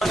आप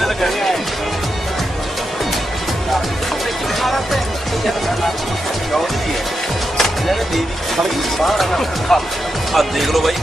देख लो भाई।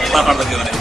कितना लगे मैंने।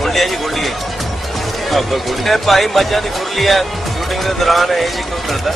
गोल्डी जी, गोल्डी है। भाई, मज़ा की खुरली है शूटिंग के दौरान है जी क्यों करता?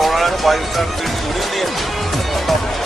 और पाकिस्तान की चूड़ी होती है।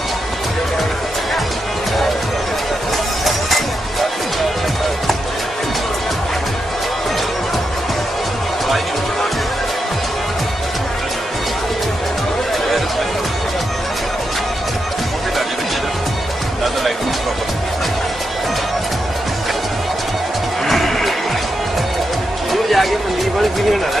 ਵੀ ਨਹੀਂ ਹੋਣਾ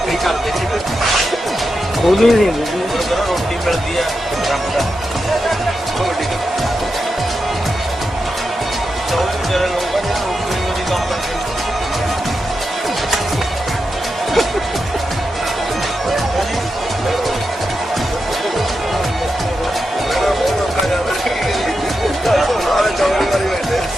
ਕਈ ਕਰਦੇ ਨੇ ਖੋਲ੍ਹਣੀ ਨਹੀਂ ਹੁੰਦੀ ਜਦੋਂ ਰੋਟੀ ਮਿਲਦੀ ਆ ਰੱਬ ਦਾ ਉਹ ਵੱਡੀ ਗੱਲ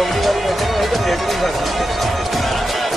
ਚੌਂਕੀ ਵਾਲੀ ਬੈਠੇ ਨੇ ਇਹ ਤਾਂ ਲੇਟ ਨਹੀਂ ਸਕਦੀ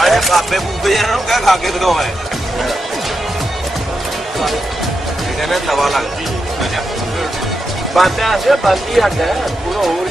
ਆਏ ਬਾਬੇ ਬੂਬੇ ਇਹਨਾਂ ਨੂੰ ਕਹਿ ਖਾ ਕੇ ਦਿਖਾਓ ਐ ਇਹਨਾਂ ਨੇ ਨਵਾਂ ਲੱਗਦੀ ਬੰਦਾ ਹੈ ਬੰਦੀ ਹੱਡ ਹੈ, ਪੂਰਾ ਹੋਰ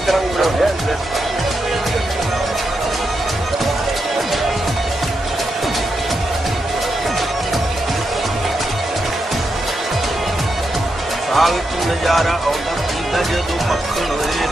ਸਾਗ ਚ ਨਜ਼ਾਰਾ ਆਉਂਦਾ ਪੀਂਦਾ ਜਦੋਂ ਮੱਖਣ ਹੋਏ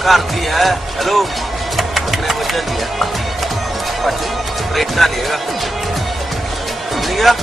ਘਰ ਦੀ ਹੈ ਹੈਲੋ ਆਪਣੇ ਵਜਨ ਦੀ ਹੈ ਅੱਛਾ ਸਪਰੇਟਾ ਨਹੀਂ ਹੈਗਾ ਨਹੀਂ ਹੈਗਾ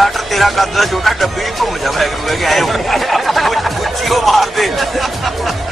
ਡਾਕਟਰ ਤੇਰਾ ਕੱਦ ਦਾ ਛੋਟਾ ਡੱਬੀ ਹੀ ਘੁੰਮ ਜਾ ਵੈਗਰੂ ਕਹਿ ਕੇ ਆਏ ਗੁੱਚੀ ਉਹ ਮਾਰਦੇ।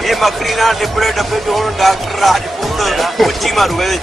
ਇਹ ਮੱਖਣੀ ਨਾਲ ਲਿਬੜੇ ਡੱਬੇ ਚ ਹੁਣ ਡਾਕਟਰ ਰਾਜਪੂਤ ਗੁੱਚੀ ਮਾਰੂ ਇਹਦੇ ਚ।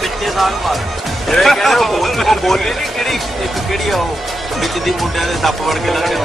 ਪਿੱਛੇ ਸਾਗ ਮਾਰ। ਜਿਹੜੇ ਕਹਿੰਦੇ, ਉਹ ਬੋਲੀ ਨਹੀਂ ਕਿਹੜੀ, ਇੱਕ ਕਿਹੜੀ ਆ ਉਹ? ਵਿੱਚ ਦੀ ਮੁੰਡਿਆਂ ਦੇ ਸੱਪ ਵੜ ਕੇ ਲੱਗਦੇ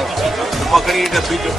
ਮੱਖਣੀ ਡੱਬੀ ਚ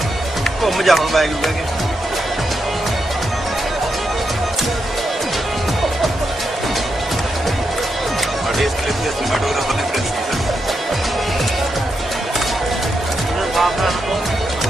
ਘੁੰਮ ਜਾ ਹੁਣ ਵੈਗਰੂ ਕਹਿ ਕੇ।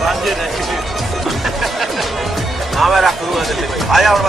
Bence de. Haber aklı bu ödedi. Ayağım